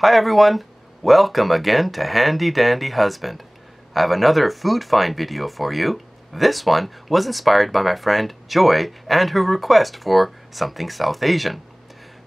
Hi everyone! Welcome again to Handy Dandy Husband. I have another food find video for you. This one was inspired by my friend Joy and her request for something South Asian.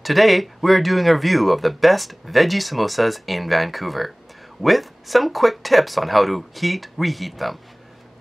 Today we are doing a review of the best veggie samosas in Vancouver with some quick tips on how to heat reheat them.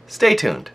Stay tuned.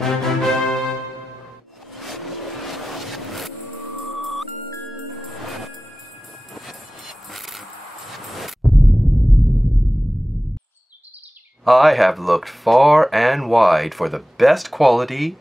I have looked far and wide for the best quality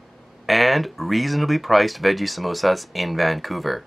and reasonably priced veggie samosas in Vancouver.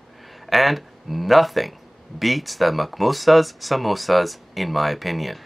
And nothing beats the McMosa's samosas in my opinion.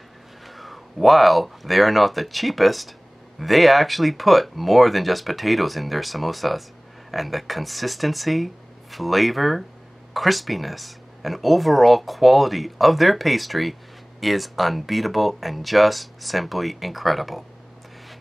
While they are not the cheapest, they actually put more than just potatoes in their samosas. And the consistency, flavor, crispiness, and overall quality of their pastry is unbeatable and just simply incredible.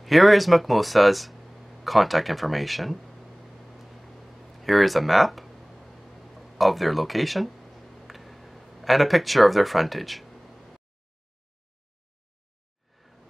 Here is McMosa's contact information. Here is a map of their location and a picture of their frontage.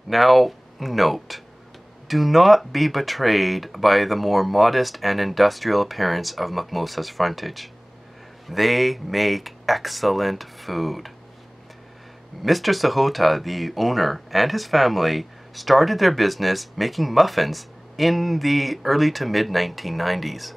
Now, note, do not be betrayed by the more modest and industrial appearance of McMosa's frontage. They make excellent food. Mr. Sahota, the owner, and his family started their business making muffins in the early to mid 1990s.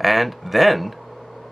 And then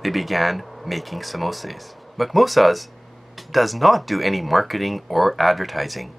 they began making samosas. McMosa's does not do any marketing or advertising.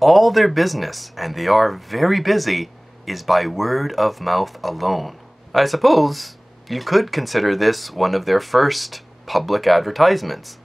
All their business, and they are very busy, is by word of mouth alone. I suppose you could consider this one of their first public advertisements,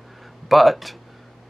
but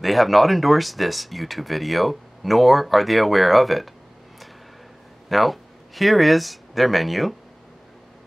they have not endorsed this YouTube video, nor are they aware of it. Now, here is their menu,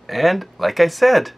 and like I said,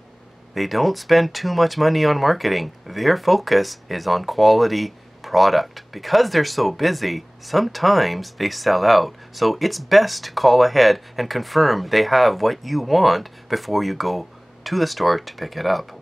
they don't spend too much money on marketing. Their focus is on quality product. Because they're so busy, sometimes they sell out. So it's best to call ahead and confirm they have what you want before you go to the store to pick it up.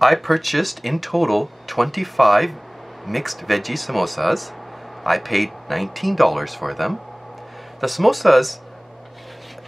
I purchased in total 25 mixed veggie samosas. I paid $19 for them. The samosas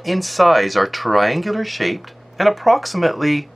in size are triangular shaped and approximately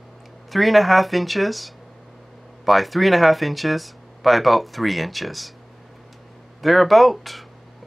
three and a half inches by three and a half inches by about three inches. They're about,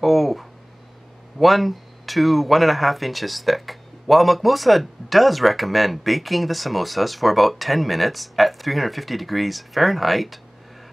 oh, one to one and a half inches thick. While McMosa does recommend baking the samosas for about 10 minutes at 350 degrees Fahrenheit,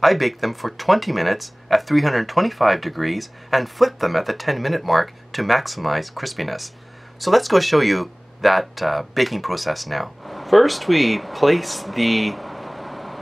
I bake them for 20 minutes at 325 degrees and flip them at the 10 minute mark to maximize crispiness. So let's go show you that uh, baking process now. First we place the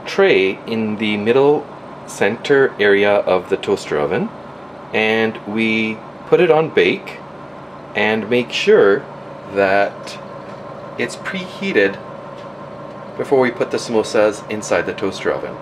tray in the middle center area of the toaster oven and we put it on bake and make sure that it's preheated before we put the samosas inside the toaster oven.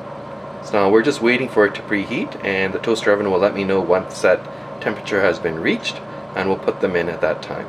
So now we're just waiting for it to preheat and the toaster oven will let me know once that temperature has been reached and we'll put them in at that time.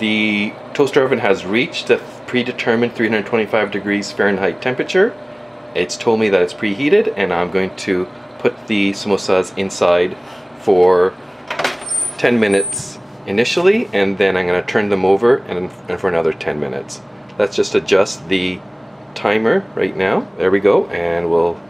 The toaster oven has reached the predetermined 325 degrees Fahrenheit temperature. It's told me that it's preheated and I'm going to put the samosas inside for 10 minutes initially and then I'm going to turn them over and, and for another 10 minutes. Let's just adjust the timer right now. There we go and we'll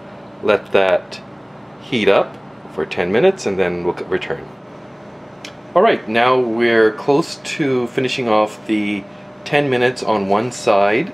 let that heat up for 10 minutes and then we'll return. Alright, now we're close to finishing off the 10 minutes on one side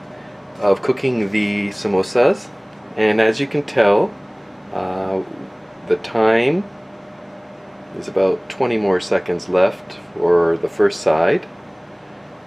of cooking the samosas and as you can tell uh, the time is about 20 more seconds left for the first side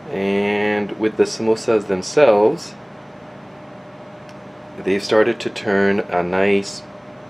and with the samosas themselves they've started to turn a nice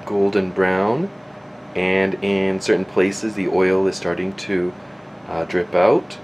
golden brown and in certain places the oil is starting to uh, drip out.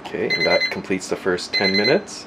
Okay and that completes the first 10 minutes.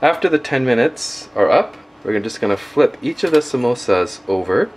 After the 10 minutes are up we're just going to flip each of the samosas over.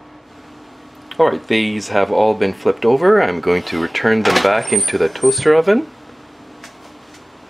Alright these have all been flipped over. I'm going to return them back into the toaster oven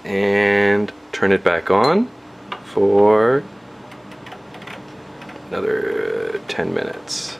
and turn it back on for another uh, 10 minutes.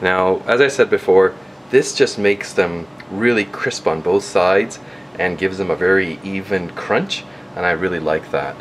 Now, as I said before, this just makes them really crisp on both sides and gives them a very even crunch, and I really like that.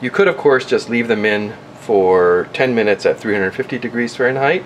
You could, of course, just leave them in for 10 minutes at 350 degrees Fahrenheit,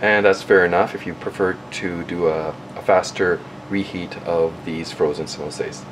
and that's fair enough if you prefer to do a, a faster reheat of these frozen samosas.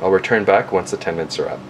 I'll return back once the 10 minutes are up.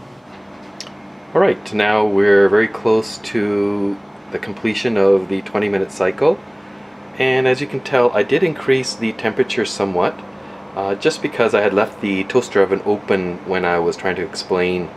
Alright, now we're very close to the completion of the 20 minute cycle and as you can tell I did increase the temperature somewhat uh, just because I had left the toaster oven open when I was trying to explain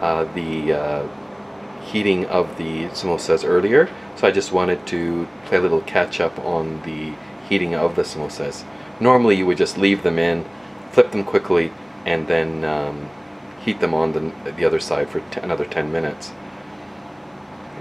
uh, the uh, heating of the samosas earlier so I just wanted to play a little catch up on the heating of the samosas. Normally you would just leave them in, flip them quickly and then um, heat them on the, the other side for another 10 minutes.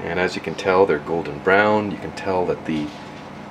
And as you can tell they're golden brown, you can tell that the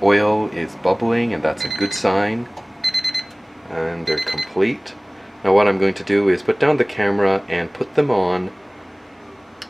oil is bubbling and that's a good sign. And they're complete. Now what I'm going to do is put down the camera and put them on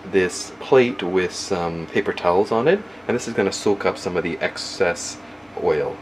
this plate with some paper towels on it and this is going to soak up some of the excess oil.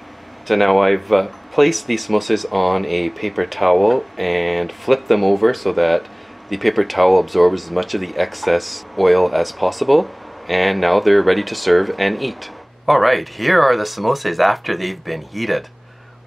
So now I've uh, placed these samosas on a paper towel and flipped them over so that the paper towel absorbs as much of the excess oil as possible and now they're ready to serve and eat Alright, here are the samosas after they've been heated.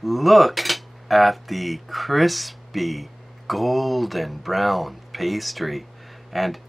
Look at the crispy golden brown pastry. And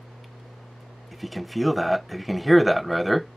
if you can feel that, if you can hear that rather,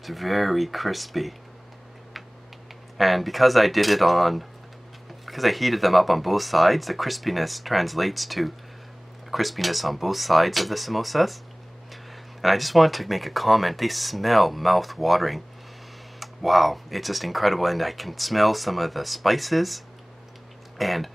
it's very crispy. And because I did it on, because I heated them up on both sides, the crispiness translates to crispiness on both sides of the samosas. And I just want to make a comment. They smell mouth-watering. Wow, it's just incredible. And I can smell some of the spices and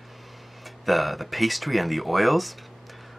the, the pastry and the oils.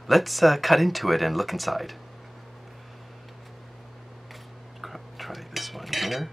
Let's uh, cut into it and look inside. Try this one here.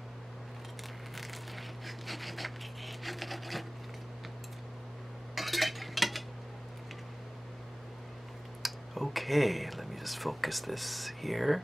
Okay, let me just focus this here.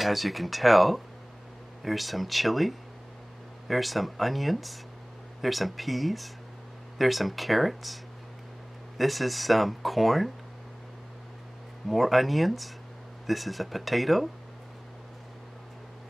As you can tell, there's some chili, there's some onions, there's some peas, there's some carrots, this is some corn, more onions, this is a potato.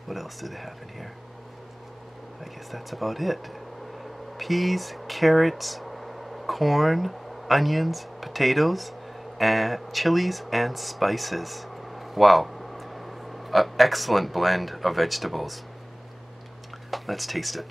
What else do they have in here? I guess that's about it. Peas, carrots, corn, onions, potatoes, and chilies and spices. Wow, an excellent blend of vegetables. Let's taste it.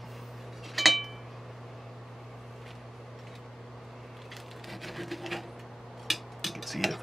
You can see the,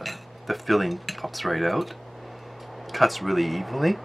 the filling pops right out. Cuts really evenly.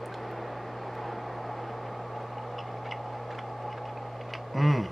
Mmm.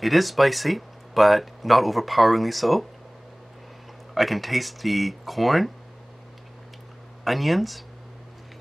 It is spicy, but not overpoweringly so. I can taste the corn, onions,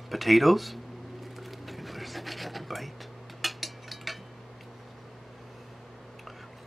potatoes. Bite.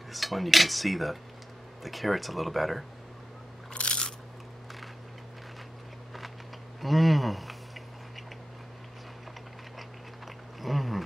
This one you can see the the carrots a little better. Mmm. Mmm.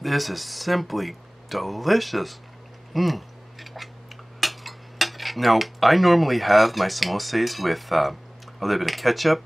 This is simply delicious. Mmm. Now, I normally have my samosas with uh, a little bit of ketchup,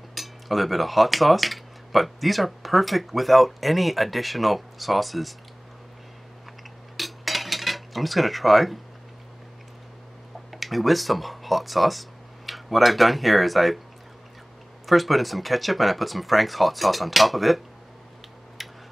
a little bit of hot sauce, but these are perfect without any additional sauces. I'm just going to try it with some hot sauce. What I've done here is I first put in some ketchup and I put some Frank's hot sauce on top of it.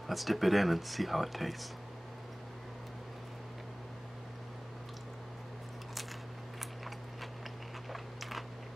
Let's dip it in and see how it tastes.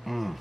Mm.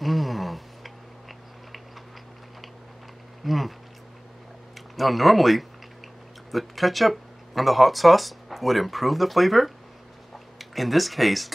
Mmm. Mmm. Now normally, the ketchup and the hot sauce would improve the flavor. In this case,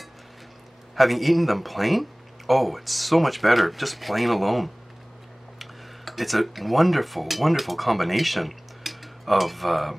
having eaten them plain, oh, it's so much better, just plain alone. It's a wonderful, wonderful combination of, uh,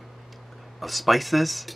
of spices,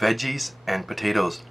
veggies, and potatoes.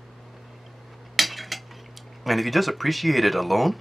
And if you just appreciate it alone,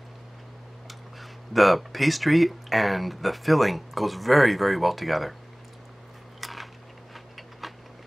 the pastry and the filling goes very, very well together.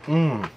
Mmm.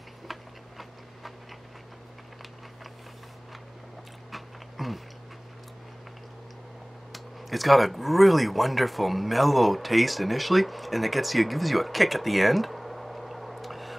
It's got a really wonderful mellow taste initially and it gets you gives you a kick at the end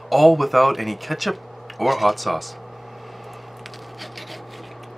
all without any ketchup or hot sauce.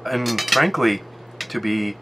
And frankly, to be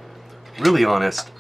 really honest,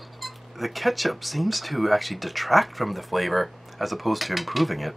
the ketchup seems to actually detract from the flavor as opposed to improving it.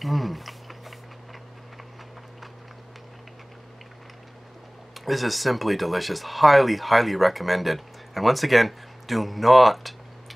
Mmm. This is simply delicious. Highly, highly recommended. And once again, do not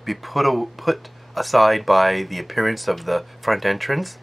be put, put aside by the appearance of the front entrance.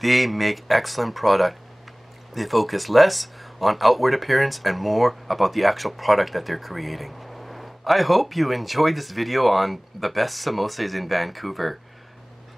They make excellent product. They focus less on outward appearance and more about the actual product that they're creating. I hope you enjoyed this video on the best samosas in Vancouver.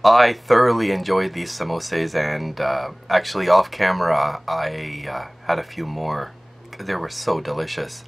I thoroughly enjoyed these samosas and uh, actually off camera I uh, had a few more they were so delicious.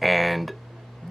And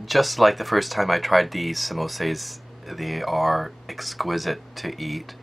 just like the first time I tried these samosas, they are exquisite to eat.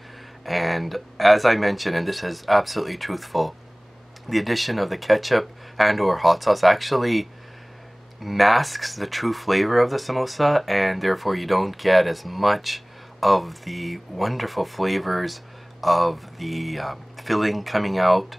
And as I mentioned, and this is absolutely truthful, the addition of the ketchup and or hot sauce actually masks the true flavor of the samosa and therefore you don't get as much of the wonderful flavors of the um, filling coming out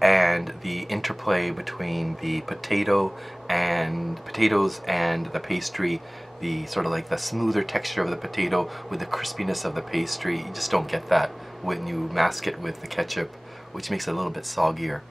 and the interplay between the potato and potatoes and the pastry the sort of like the smoother texture of the potato with the crispiness of the pastry you just don't get that when you mask it with the ketchup which makes it a little bit soggier.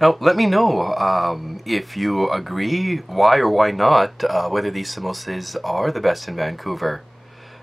Now let me know um, if you agree why or why not uh, whether these samosas are the best in Vancouver.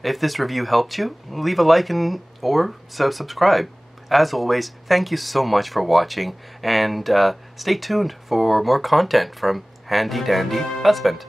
If this review helped you leave a like and or so subscribe as always, thank you so much for watching and uh, stay tuned for more content from Handy Dandy Husband.